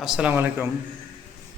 আসসালামু আলাইকুম।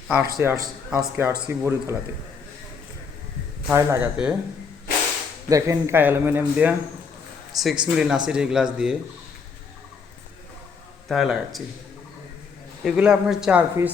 আসছি, আস- আজকে আসছি বড়িতলাতে। থাই লাগাতে। দেখেন কাই অ্যালুমিনিয়াম দিয়ে সিক্স মিলি নাসিরের গ্লাস দিয়ে থাই লাগাচ্ছি। এগুলো আপনার চার ফিট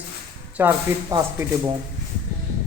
চার ফিট পাঁচ ফিট এবং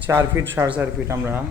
চার ফিট সাড়ে চার ফিট আমরা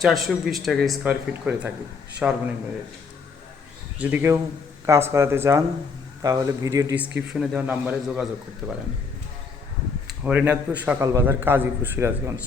চারশো বিশ টাকা স্কোয়ার ফিট করে থাকি, সর্বনিম্ন রেট যদি কেউ কাজ করাতে চান তাহলে ভিডিও ডিসক্রিপশনে দেওয়া নাম্বারে যোগাযোগ করতে পারেন। হরিনাথপুর সকাল বাজার কাজীপুর, সিরাজগঞ্জ।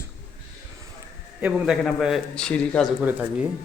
এবং দেখেন আমরা সিঁড়ি কাজও করে থাকি।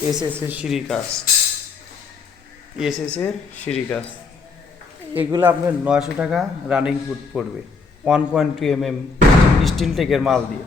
এস এস এর সিঁড়ি কাজ। এস এস এর সিঁড়ি কাজ। এগুলো আপনার নয়শো টাকা রানিং ফুট পড়বে। One point two m m steel টেকের মাল দিয়ে।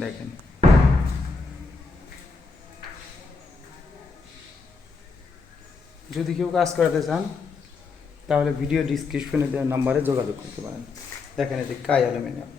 দেখেন। যদি কেউ কাজ করাতে চান, তাহলে ভিডিও ডিসক্রিপশনে দেওয়া নাম্বারে যোগাযোগ করতে পারেন। দেখেন এটি কাই অ্যালুমিনিয়াম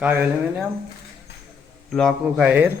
কাই অ্যালুমিনিয়াম লক ও গায়ের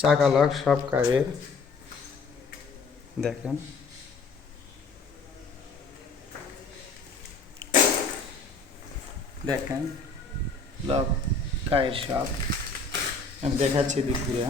চাকা লক সব কায়ের দেখেন। দেখেন লক কায়ের সব। আমি দেখাচ্ছি দিক দিয়ে।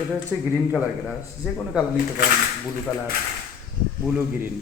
এটা হচ্ছে গ্রিন কালার গ্লাস যে কোনো কালার নিতে পারেন, ব্লু কালার, ব্লু গ্রিন